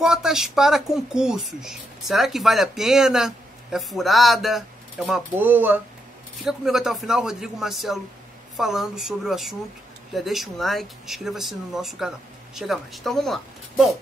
Cotas para concursos. Será que vale a pena? É furada? É uma boa? Fica comigo até o final, Rodrigo Marcelo, falando sobre o assunto. Já deixa um like, inscreva-se no nosso canal. Chega mais. Então vamos lá. Bom,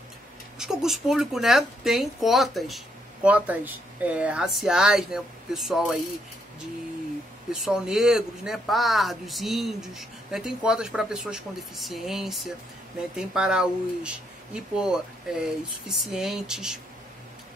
os concursos públicos, né, tem cotas, cotas é, raciais, né, pessoal aí de pessoal negros, né, pardos, índios, né, tem cotas para pessoas com deficiência, né, tem para os hipo, é, insuficientes,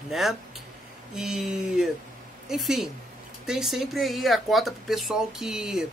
né, e enfim, tem sempre aí a cota para o pessoal que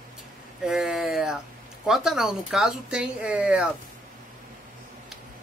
é, cota não, no caso tem é,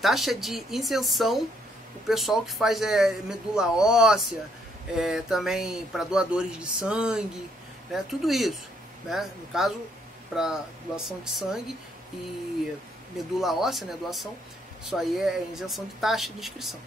taxa de isenção o pessoal que faz é, medula óssea, é, também para doadores de sangue, né, tudo isso. Né, no caso, para doação de sangue e medula óssea, né, doação, isso aí é isenção de taxa de inscrição.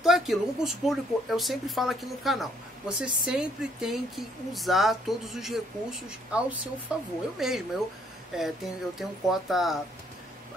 Então é aquilo, um curso público, eu sempre falo aqui no canal, você sempre tem que usar todos os recursos ao seu favor. Eu mesmo, eu, é, tenho, eu tenho cota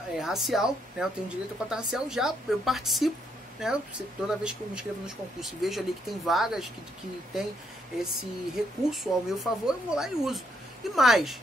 é, racial, né, eu tenho direito a cota racial, já eu participo. Né, toda vez que eu me inscrevo nos concursos e vejo ali que tem vagas, que, que tem esse recurso ao meu favor, eu vou lá e uso. E mais,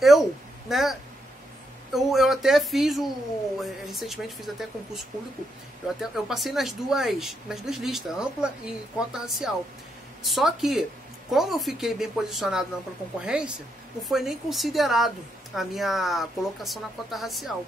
eu, né, eu, eu até fiz o. Recentemente fiz até concurso público. Eu, até, eu passei nas duas, nas duas listas, ampla e cota racial. Só que, como eu fiquei bem posicionado na ampla concorrência, não foi nem considerado a minha colocação na cota racial.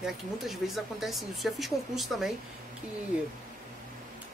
Né, que muitas vezes acontece isso. Já fiz concurso também que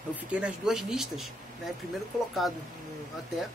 eu fiquei nas duas listas, né, primeiro colocado até.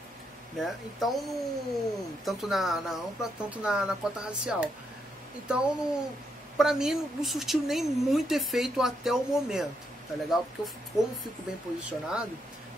Né, então, no, tanto na, na ampla, tanto na, na cota racial. Então, para mim, não surtiu nem muito efeito até o momento, tá legal? Porque eu, como fico bem posicionado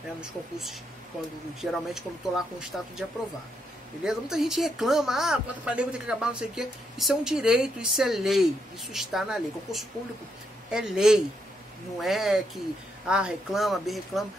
né, nos concursos, quando, geralmente quando estou lá com o status de aprovado. Beleza? Muita gente reclama, ah, quanto para negro tem que acabar, não sei o quê. Isso é um direito, isso é lei, isso está na lei. Concurso público é lei, não é que ah, reclama, B reclama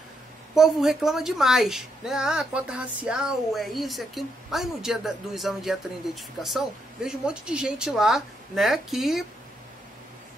povo reclama demais, né? Ah, cota racial, é isso, é aquilo. Mas no dia do exame de identificação, vejo um monte de gente lá, né, que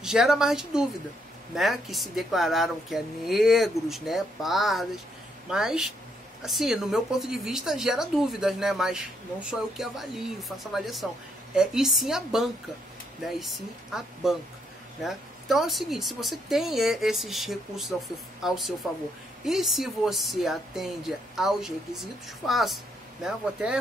gera mais de dúvida, né? Que se declararam que é negros, né, pardas, mas assim, no meu ponto de vista gera dúvidas, né? Mas não sou eu que avalio, faço avaliação. É e sim a banca, né? E sim a banca, né? Então é o seguinte, se você tem esses recursos ao, ao seu favor e se você atende aos requisitos, faça. Né? Vou até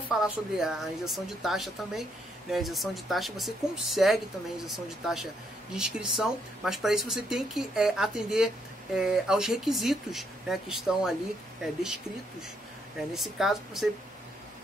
falar sobre a isenção de taxa também. Né? Isenção de taxa, você consegue também isenção de taxa de inscrição, mas para isso você tem que é, atender é, aos requisitos né, que estão ali é, descritos. Né? Nesse caso, para você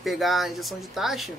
pegar a isenção de taxa,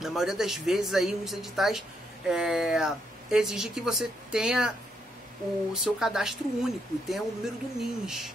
na maioria das vezes aí os editais é, exige que você tenha o seu cadastro único e tenha o número do NINS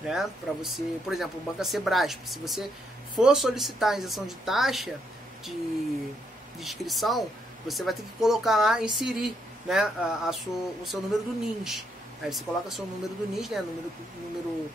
né? Para você, por exemplo, o Banco Sebrasp, se você for solicitar a isenção de taxa de, de inscrição, você vai ter que colocar lá, inserir né, a, a sua, o seu número do NINS. Aí você coloca seu número do NINS, né, número, número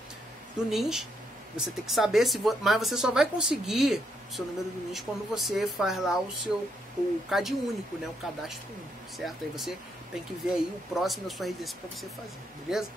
do NINS, você tem que saber se mas você só vai conseguir o seu número do NIS quando você faz lá o seu o CAD único, né, o cadastro único, certo? Aí você tem que ver aí o próximo da sua residência para você fazer, beleza?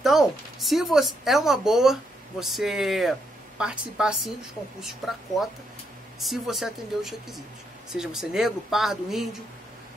Então, se você é uma boa você participar sim dos concursos para cota, se você atender os requisitos. Seja você negro, pardo, índio,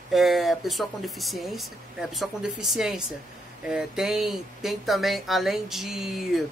é, pessoa com deficiência. Né? Pessoa com deficiência é, tem, tem também, além de.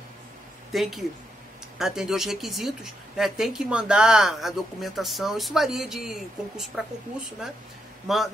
tem que atender os requisitos, né? tem que mandar a documentação. Isso varia de concurso para concurso, né?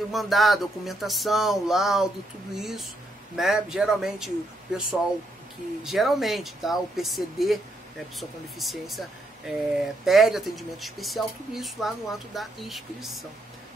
Mandar a documentação, laudo, tudo isso né? Geralmente o pessoal que geralmente, tá? O PCD, né? pessoa com deficiência, é, pede atendimento especial, tudo isso lá no ato da inscrição,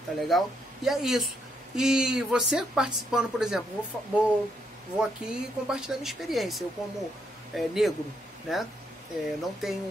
tá legal? E é isso. E você participando, por exemplo, vou, vou, vou aqui compartilhar minha experiência. Eu como é, negro, né? É, não tenho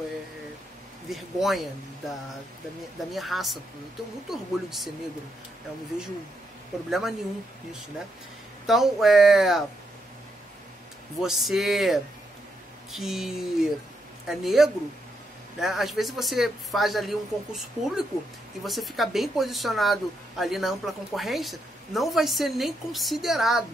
é, vergonha da, da minha, da, minha, raça. Eu tenho muito orgulho de ser negro. Eu não vejo problema nenhum nisso, né? Então, é, você que é negro, né, às vezes você faz ali um concurso público e você fica bem posicionado ali na ampla concorrência, não vai ser nem considerado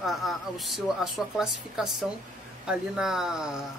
a, a, o seu, a sua classificação ali na,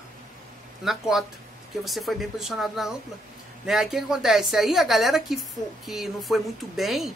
na cota, porque você foi bem posicionado na ampla. Né? Aí o que, que, acontece? Aí a galera que, for, que não foi muito bem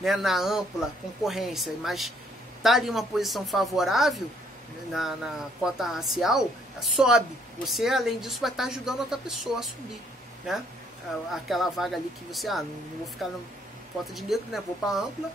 né, na ampla concorrência, mas tá ali uma posição favorável na, na cota racial, sobe. Você, além disso, vai estar ajudando outra pessoa a subir. Né? Aquela vaga ali que você, ah, não vou ficar na cota de negro, né? vou para ampla,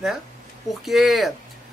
né? porque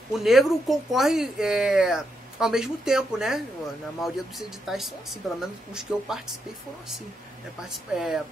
o negro concorre é, ao mesmo tempo, né? Na maioria dos editais são assim, pelo menos os que eu participei foram assim. Né? Participei, é,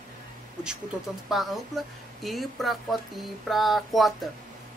disputou tanto para ampla e para cota, e cota,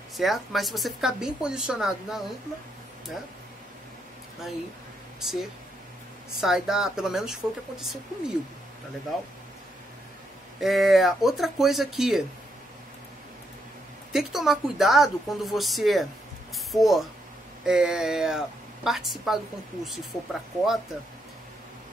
certo? Mas se você ficar bem posicionado na ampla, né? Aí você sai da, pelo menos foi o que aconteceu comigo, tá legal? É, outra coisa que tem que tomar cuidado quando você for é, participar do concurso e for para cota,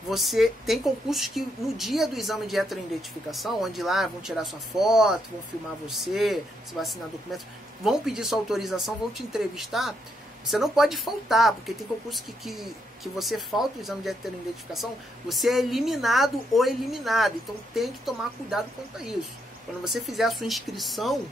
você tem concursos que no dia do exame de heteroidentificação, onde lá vão tirar sua foto, vão filmar você, você vai assinar documentos, vão pedir sua autorização, vão te entrevistar, você não pode faltar, porque tem concurso que, que, que você falta o exame de heteroidentificação, você é eliminado ou eliminado. Então tem que tomar cuidado quanto a isso. Quando você fizer a sua inscrição,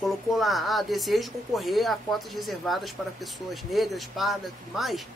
colocou lá, ah, desejo concorrer a cotas reservadas para pessoas negras, pardas e tudo mais,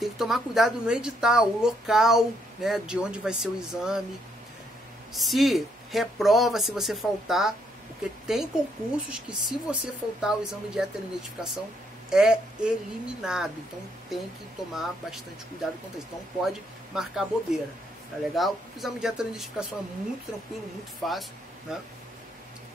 tem que tomar cuidado no edital, o local, né, de onde vai ser o exame. Se reprova se você faltar, porque tem concursos que se você faltar o exame de heteroidentificação é eliminado. Então tem que tomar bastante cuidado com isso. Então pode marcar bobeira, tá legal? O exame de heteroidentificação é muito tranquilo, muito fácil, né?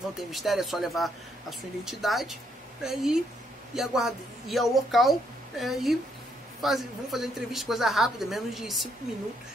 não tem mistério, é só levar a sua identidade né, e, e aguardar, ir ao local né, e fazer, vamos fazer entrevista, coisa rápida, menos de 5 minutos,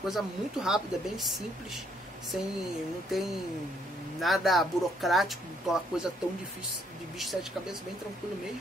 coisa muito rápida, bem simples, sem, não tem nada burocrático, uma coisa tão difícil de bicho sete cabeças, bem tranquilo mesmo,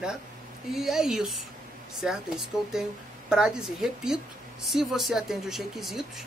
né? E é isso, certo? É isso que eu tenho para dizer. Repito, se você atende os requisitos,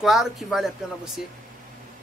claro que vale a pena você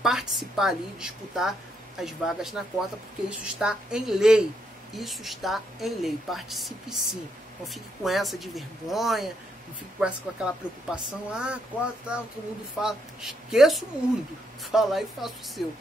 participar ali, disputar as vagas na cota, porque isso está em lei. Isso está em lei. Participe sim. Não fique com essa de vergonha, não fique com essa com aquela preocupação, ah, cota, tá, todo mundo fala. Esqueça o mundo. Falar e faça o seu.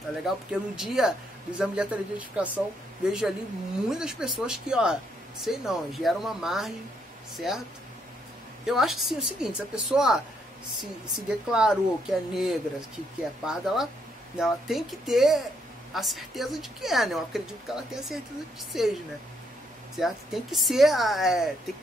Tá legal? Porque no dia do exame de identificação, vejo ali muitas pessoas que, ó, sei não, gera uma margem, certo? Eu acho que sim, é o seguinte, se a pessoa se, se declarou que é negra, que, que é parda, ela ela tem que ter a certeza de que é, né? Eu acredito que ela tem a certeza de que seja, né? Certo? Tem que ser, é, tem,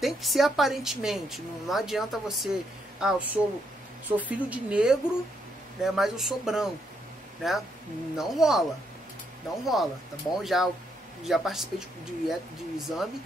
tem que ser aparentemente. Não, não adianta você, ah, eu sou, sou filho de negro, né? Mas eu sou branco, né? Não rola, não rola, tá bom? Já, já participei de, de, de exame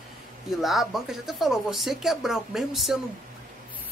e lá a banca já até falou, você que é branco, mesmo sendo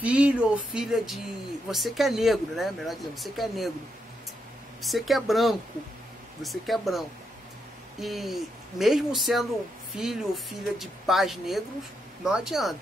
filho ou filha de. Você que é negro, né? Melhor dizendo, você que é negro você que é branco, você que é branco, e mesmo sendo filho ou filha de pais negros, não adianta.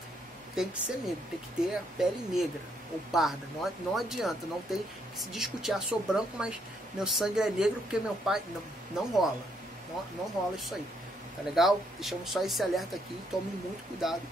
Tem que ser negro, tem que ter a pele negra ou parda. Não, não adianta, não tem que se discutir. Ah, sou branco, mas meu sangue é negro porque meu pai. Não, não rola. Não, não rola isso aí. Tá legal? Deixamos só esse alerta aqui. Tome muito cuidado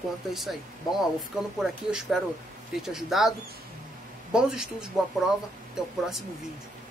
quanto a isso aí. Bom, ó, vou ficando por aqui. Eu espero ter te ajudado. Bons estudos, boa prova. Até o próximo vídeo.